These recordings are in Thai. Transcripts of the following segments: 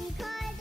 ที่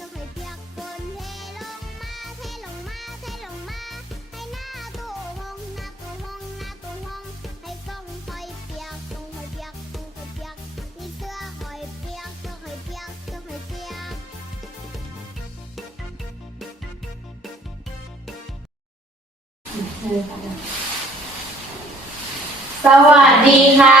สวัสดีค่ะ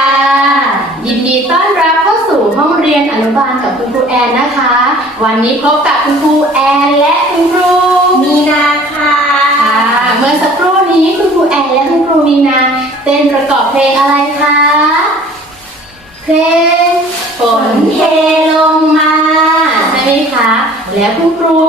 ยินดีต้อนรับเข้าสู่ห้องเรียนอนุบาลกับคุณครูแอนนะคะ วันนี้พบกับคุณครูแอนและคุณครูมีนาค่ะเมื่อสักครู่นี้คุณครูแอนและคุณครูมีนาเต้นประกอบเพลงอะไรคะเพลงฝนเทลงมาใช่ไหมคะ แล้วคุณครู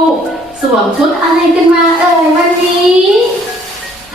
สวมชุดอะไรกันมาเอ่ยวันนี้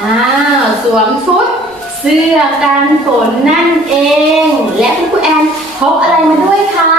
อ้าวสวมชุด เสื้อกันฝนนั่นเอง และคุณครูแอนพกอะไรมาด้วยคะ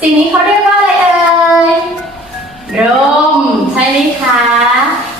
สิ่งนี้เขาเรียกว่าอะไรเอ่ยร่มใช่ไหมคะ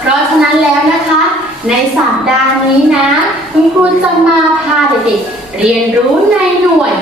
เพราะฉะนั้นแล้วนะคะ ในสัปดาห์นี้นะ คุณครูจะมาพาเด็กๆเรียนรู้ในหน่วย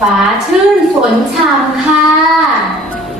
ฟ้าชื่นฝนช่ำค่ะ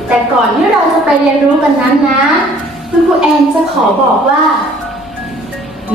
แต่ก่อนที่เราจะไปเรียนรู้กันนั้นนะ คุณครูแอนจะขอบอกว่า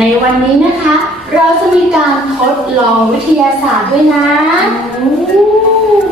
ในวันนี้นะคะ เราจะมีการทดลองวิทยาศาสตร์ด้วยนะ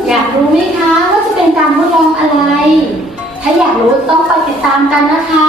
อยากรู้ไหมคะว่าจะเป็นการทดลองอะไร ถ้าอยากรู้ต้องไปติดตามกันนะคะ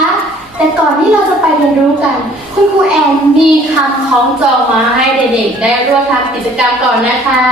แต่ก่อนที่เราจะไปเรียนรู้กัน คุณครูแอนมีคำคล้องจองมาให้เด็กๆได้ร่วมทำกิจกรรมก่อนนะคะ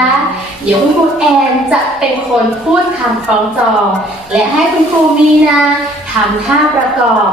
เดี๋ยวคุณครูแอนจะเป็นคนพูดคำคล้องจอง และให้คุณครูมีนาทำท่าประกอบ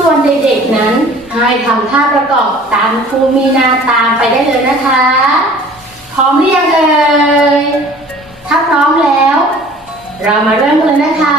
ส่วนเด็กๆนั้นให้ทำท่าประกอบตามครูมีนาตามไปได้เลยนะคะ พร้อมหรือยังเอ่ยถ้าพร้อมแล้ว เรามาเริ่มกันเลยนะคะ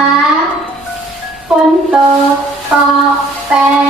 ฝนตกปอกแปะ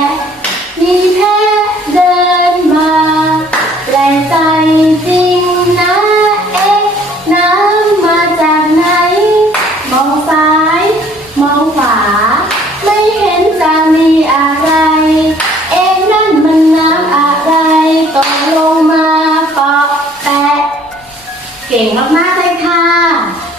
เก่งมากๆเลยค่ะ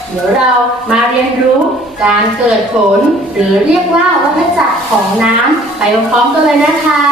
เดี๋ยวเรามาเรียนรู้การเกิดฝนหรือเรียกว่าวัฏจักรของน้ำไปพร้อมกันเลยนะคะ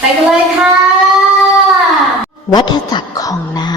ไปกันเลยค่ะ วัฏจักรของน้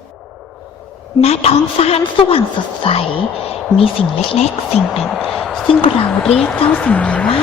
ำณท้องฟ้าอันสว่างสดใส มีสิ่งเล็กๆ สิ่งหนึ่ง ซึ่งเราเรียกเจ้าสิ่งนี้ว่า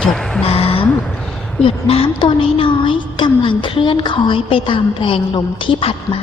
หยดน้ำหยดน้ำตัวน้อยๆกำลังเคลื่อนคล้อยไปตามแรงลมที่พัดมา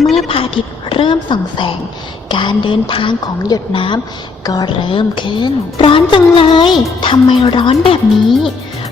เมื่อพระอาทิตย์เริ่มส่องแสง การเดินทางของหยดน้ำก็เริ่มขึ้น ร้อนจังเลยทำไมร้อนแบบนี้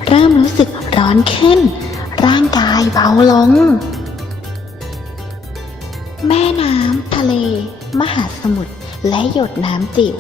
เริ่มรู้สึกร้อนขึ้น ร่างกายเบาลง แม่น้ำทะเล มหาสมุทรและหยดน้ำจิ๋ว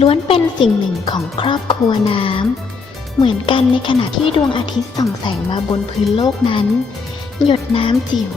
ล้วนเป็นสิ่งหนึ่งของครอบครัวน้ำ เหมือนกันในขณะที่ดวงอาทิตย์ส่องแสงมาบนพื้นโลกนั้น หยดน้ำจิ๋ว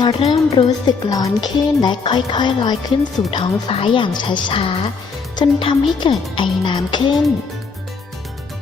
จะเริ่มรู้สึกร้อนขึ้นและค่อยๆลอยขึ้นสู่ท้องฟ้าอย่างช้าๆ จนทำให้เกิดไอน้ำขึ้น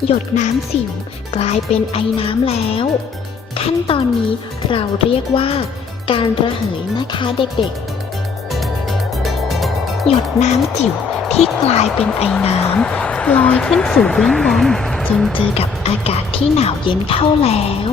หยดน้ำสิวกลายเป็นไอน้ำแล้ว ขั้นตอนนี้เราเรียกว่า การระเหยนะคะเด็กๆ หยดน้ำจิ๋วที่กลายเป็นไอน้ำลอยขึ้นสู่เบื้องบนจนเจอกับอากาศที่หนาวเย็นเข้าแล้ว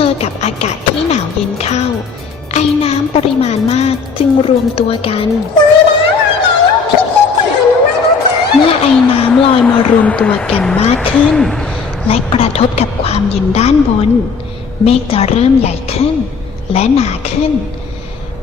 อเจอกับอากาศที่หนาวเย็นเข้า ไอน้ำปริมาณมากจึงรวมตัวกัน เมื่อไอน้ำลอยมารวมตัวกันมากขึ้น และกระทบกับความเย็นด้านบน เมฆจะเริ่มใหญ่ขึ้น และหนาขึ้น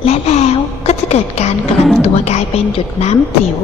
และแล้วก็จะเกิดการกลั่นตัวกลายเป็นหยดน้ำจิ๋ว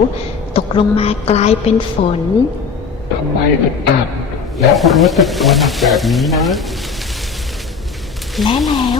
ตกลงมากลายเป็นฝนทำไมอึดอัดแล้วรู้สึกตัวหนักแบบนี้นะ และแล้ว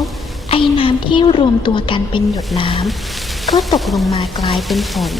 ไอ้น้ำที่รวมตัวกันเป็นหยดน้ำก็ตกลงมากลายเป็นฝน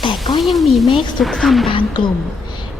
แต่ก็ยังมีเมฆซุกซนบางกลุ่ม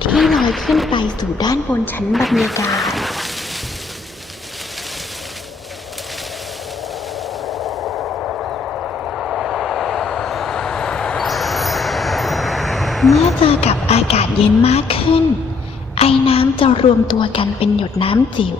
ที่ลอยขึ้นไปสู่ด้านบนชั้นบรรยากาศเมื่อเจอกับอากาศเย็นมากขึ้น ไอ้น้ำจะรวมตัวกันเป็นหยดน้ำจิ๋ว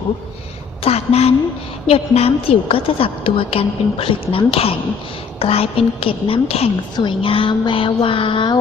จากนั้น หยดน้ำจิ๋วก็จะจับตัวกันเป็นผลึกน้ำแข็ง กลายเป็นเกล็ดน้ำแข็งสวยงามแวววาว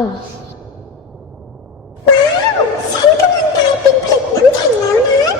ว้าวฉันกำลังกลายเป็นผลึกน้ำแข็งแล้วนะ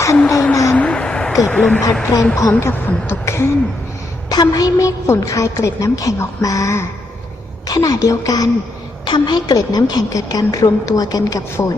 ทันใดนั้น เกิดลมพัดแรงพร้อมกับฝนตกขึ้นทำให้เมฆฝนคลายเกล็ดน้ำแข็งออกมา ขณะเดียวกันทำให้เกล็ดน้ำแข็งเกิดการรวมตัวกันกับฝน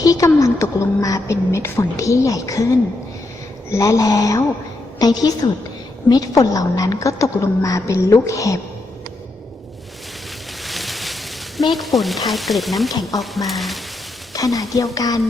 ที่กำลังตกลงมาเป็นเม็ดฝนที่ใหญ่ขึ้น และแล้วในที่สุดเม็ดฝนเหล่านั้นก็ตกลงมาเป็นลูกเห็บ เมฆฝนคายเกล็ดน้ำแข็งออกมา ขณะเดียวกัน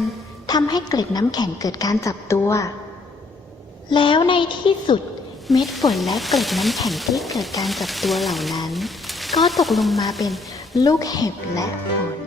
ทำให้เกล็ดน้ำแข็งเกิดการจับตัว แล้วในที่สุดเม็ดฝนและเกล็ดน้ำแข็งที่เกิดการจับตัวเหล่านั้น ก็ตกลงมาเป็นลูกเห็บและฝน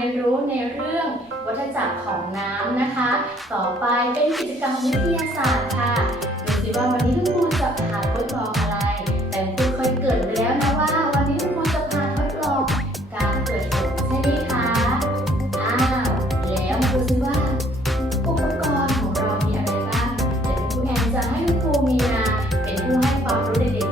เรียนรู้ในเรื่องวัฏจักรของน้ำนะคะ ต่อไปเป็นกิจกรรมวิทยาศาสตร์ค่ะ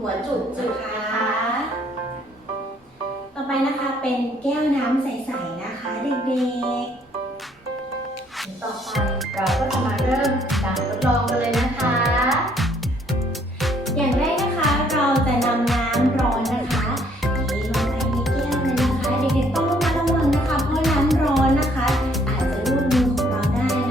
หัวจุดนะคะ ต่อไปนะคะเป็นแก้วน้ำใสๆนะคะเด็ก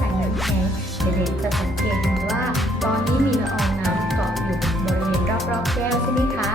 แก้วที่ใส่น้ำแข็งเด็กๆจะสังเกตเห็นว่า ตอนนี้มีละอองน้ำเกาะอยู่บริเวณรอบๆแก้วใช่ไหมคะ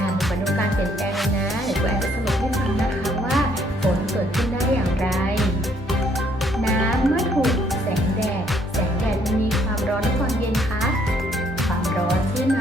อ่ามาดูการเปลี่ยนแปลงเลยนะเดี๋ยวครูแอนจะสรุปให้ฟังนะคะว่าฝนเกิดขึ้นได้อย่างไร น้ำเมื่อถูกแสงแดด แสงแดดมีความร้อนและความเย็นคะ ความร้อนใช่ไหม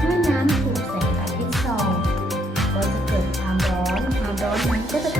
เมื่อน้ำถูกแสงอาทิตย์ส่องก็จะเกิดความร้อน ความร้อนนั้นก็จะ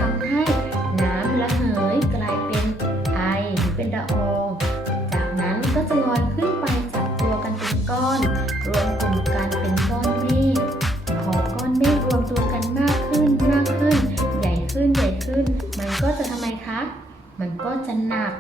ก็จะหนัก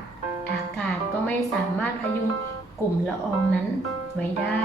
อากาศก็ไม่สามารถพยุงกลุ่มละอองนั้นไว้ได้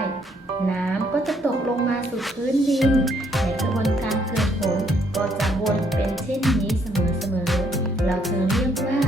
น้ำก็จะตกลงมาสู่พื้นดินและกระบวนการเกิดฝนก็จะวนเป็นเช่นนี้เสมอๆ เราจึงเรียกว่า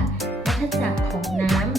วัฏจักรของน้ำ